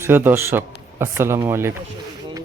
প্রিয় দর্শক, আসসালামু আলাইকুম।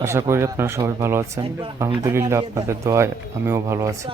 আশা করি আপনারা সবাই ভালো আছেন। আলহামদুলিল্লাহ আপনাদের দোয়ায় আমিও ভালো আছি।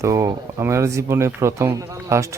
তো আমার জীবনে প্রথম ফার্স্ট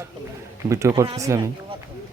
ভিডিও করতেছি আমি।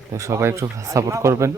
তো সবাই একটু সাপোর্ট করবেন,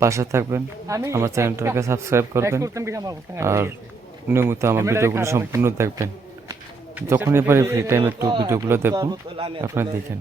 পাশে থাকবেন, আমার চ্যানেলটাকে সাবস্ক্রাইব করবেন। আর নিয়মিত আমার ভিডিওগুলো সম্পূর্ণ দেখবেন। যখন পারি ফ্রি টাইম একটু ভিডিওগুলো দেখব আপনারা দেখেন।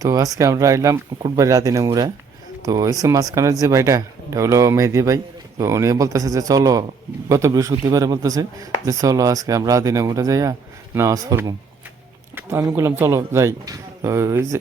তো আজকে আমরা এলাম কুটবাড়ি আদিনামুরা তো এসে মাঝখানের যে ভাইটা, এটা হলো মেহেদি ভাই। তো উনি বলতেছে যে, চলো, গত বৃহস্পতিবারে বলতেছে যে, চলো আজকে আমরা আদিনামুরা যাইয়া নামাজ পড়ব। তো আমি বললাম, চলো, যাই। তো ওই যে,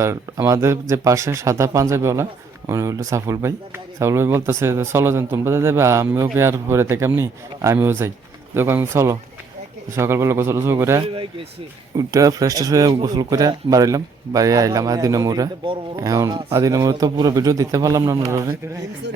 আর আমাদের যে পাশে সাদা পাঞ্জাবিওয়ালা, উনি হলো সাফুল ভাই। সাফুল ভাই বলতেছে চলো যান তোমরা তো যাবে আমিও কি আর পরে থেকে এমনি আমিও যাই। তখন আমি চলো। সকালবেলা গোসল গোসল করে উঠে ফ্রেশ ট্রেশ হয়ে গোসল করে বাড়াইলাম। বাড়ি আইলাম আদি আদিনামুরা এখন আদি আদিনামুরা তো পুরো ভিডিও দিতে পারলাম না আমরা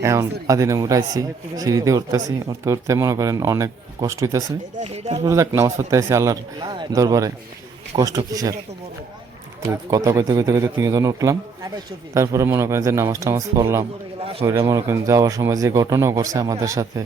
এখন আদি আদিনামুরা আইছি, সিঁড়িতে উঠতেছি। উঠতে উঠতে মনে করেন অনেক কষ্ট হইতেছে। তারপরে দেখ নামাজ পড়তে আইসি আল্লাহর দরবারে। কষ্ট কিসের? তো কথা কইতে কইতে কইতে তিনজন উঠলাম। তারপরে মনে করেন যে নামাজ টামাজ পড়লাম। শরীরে মনে করেন যাওয়ার সময় যে ঘটনা করছে আমাদের সাথে।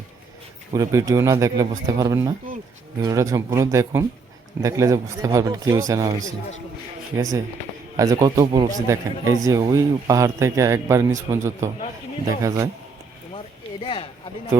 পুরো ভিডিও না দেখলে বুঝতে পারবেন না। ভিডিওটা সম্পূর্ণ দেখুন, দেখলে যে বুঝতে পারবেন কি হয়েছে, না হয়েছে। ঠিক আছে? আর যে কত উপর উঠছে দেখেন। এই যে ওই পাহাড় থেকে একবার নিচ পর্যন্ত দেখা যায়। তো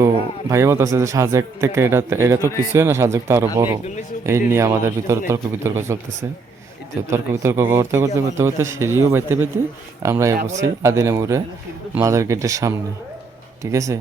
ভাই বলতেছে যে সাজেক থেকে এটা এটা তো কিছুই না, সাজেক তো আরও বড়। এই নিয়ে আমাদের ভিতরে তর্ক বিতর্ক চলতেছে। তো তর্ক বিতর্ক করতে করতে করতে করতে সিঁড়িও বাইতে বাইতে আমরা বসছি আদিনামুরে মাদার গেটের সামনে। ঠিক আছে।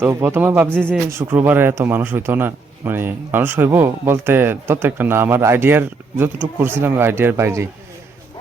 তো প্রথমে ভাবছি যে শুক্রবারে এত মানুষ হইতো না। মানে মানুষ হইব বলতে তত একটা না, আমার আইডিয়ার যতটুকু করছিলাম আইডিয়ার বাইরেই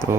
তো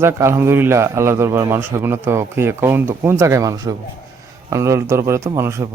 যাক, আলহামদুলিল্লাহ, আল্লাহর দরবারে মানুষ হইব না তো কি, কোন কোন জায়গায় মানুষ হইব? আল্লাহর দরবারে তো মানুষ হইব।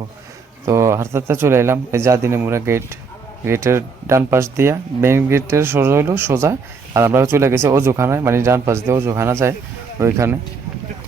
তো হাঁটতে চলে এলাম, এই যা দিনে মুরা গেট গেটের ডান পাশ দিয়া মেইন গেটের সোজা হইল সোজা, আর আমরা চলে গেছি অজুখানায় মানে ডান পাশ দিয়ে অজুখানা যায় ওইখানে।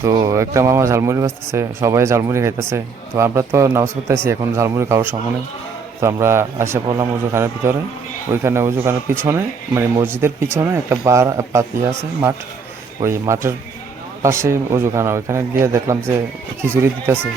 তো একটা মামা ঝালমুড়ি বাজতেছে সবাই ঝালমুড়ি খাইতেছে। তো আমরা তো নামাজ পড়তেছি, এখন ঝালমুড়ি খাওয়ার সময় তো আমরা আসে পড়লাম উজুখানের ভিতরে। ওইখানে উজুখানের পিছনে মানে মসজিদের পিছনে একটা বার, পাতি আছে, মাঠ। ওই মাঠের পাশে উজুখানা। ওইখানে গিয়ে দেখলাম যে খিচুড়ি দিতেছে।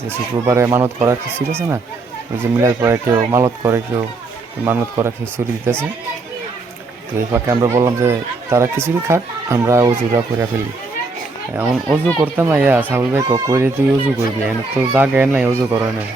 যে শুক্রবারে মানত করা খিচুড়ি আছে না? ওই যে মিলাদ পরে কেউ মালত করে, কেউ মানত করা খিচুড়ি দিতেছে। তো এই ফাঁকে আমরা বললাম যে, তারা খিচুড়ি খাক, আমরা উজুরা করে ফেলি। এখন অজু করতে না ইয়া সাবুল ভাই কই তুই অজু করবি? এখন তো জায়গায় নাই অজু করে নাই।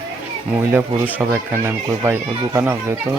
মহিলা পুরুষ সব একখানে আমি কই ভাই অজু কানা যেহেতু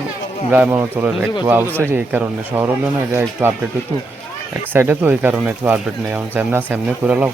গ্রামের অঞ্চলের একটু আউটসাইড এই কারণে শহর হলো না এটা একটু আপডেট হইতো এক সাইডে তো এই কারণে একটু আপডেট নেই এখন সামনে সামনে করে লাও।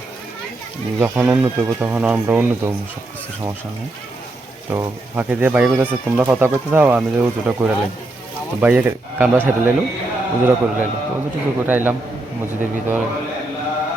যখন উন্নত হইব তখন আমরা উন্নত হব সব কিছু সমস্যা নেই। তো ফাঁকে দিয়ে বাইরে বলতেছে তোমরা কথা কইতে দাও আমি যে উজুটা করে লাই। তো বাইরে কামরা সাইডে লাইলো উজুটা করে লাইলো। তো উজুটা করে আইলাম মসজিদের ভিতরে।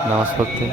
নামাজ পড়তে।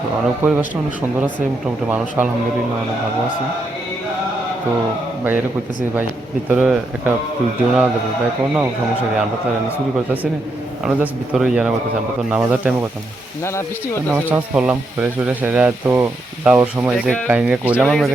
তো অনেক পরিবেশটা অনেক সুন্দর আছে মোটামুটি মানুষ আলহামদুলিল্লাহ অনেক ভালো আছে। তো বাইরে করতেছি ভাই ভিতরে একটা ভিডিও না দেবে। ভাই কোনো না সমস্যা নেই আমরা তো চুরি করতেছি না আমরা জাস্ট ভিতরে ইয়ে না করতেছি আমরা তো নামাজের টাইমে করতাম না না না বৃষ্টি নামাজ টামাজ পড়লাম ফ্রেশ ফ্রেশ সেটা তো যাওয়ার সময় যে কাহিনী কইলাম আমরা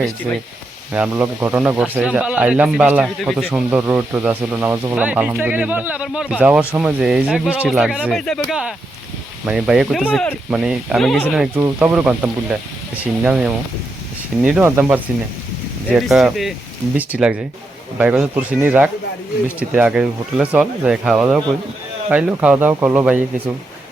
যে আমরা লোক ঘটনা ঘটছে এই যে আইলাম বালা কত সুন্দর রোড টোড আসলো নামাজ পড়লাম আলহামদুলিল্লাহ। যাওয়ার সময় যে এই যে বৃষ্টি লাগছে। মানে বাইরে করতেছে মানে আমি গেছিলাম একটু তবরও কানতাম বুঝলে সিন্নাম এমন সিন্নিটাও আনতাম পারছি না। যে একটা বৃষ্টি লাগছে। বাইরে কথা তোর সিন্নি রাখ বৃষ্টিতে আগে হোটেলে চল যাই খাওয়া দাওয়া করি। খাইলো খাওয়া দাওয়া করল বাইরে কিছু।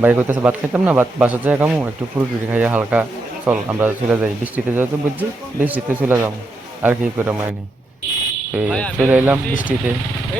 বাইরে করতেছে ভাত খাইতাম না ভাত বাসার জায়গা খামু একটু ফুরু টুরি খাইয়া হালকা চল আমরা চলে যাই। বৃষ্টিতে যেহেতু বুঝছি বৃষ্টিতে চলে যাব আর কি করে মাইনি তো চলে এলাম বৃষ্টিতে।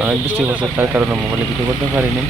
অনেক বৃষ্টি হচ্ছে তার কারণে মোবাইলে ভিডিও করতে পারিনি।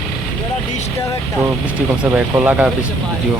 তো বৃষ্টি কমছে ভাই এখন লাগা ভিডিও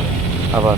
আবার।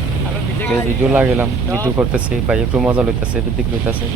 এই ভিডিও লাগাইলাম ভিডিও করতেছি ভাই একটু মজা লইতেছে দিক লইতেছে।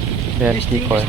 কি কয়?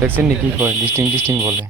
দেখছেন নি কি কয়? ডিস্টিং ডিস্টিং বলে।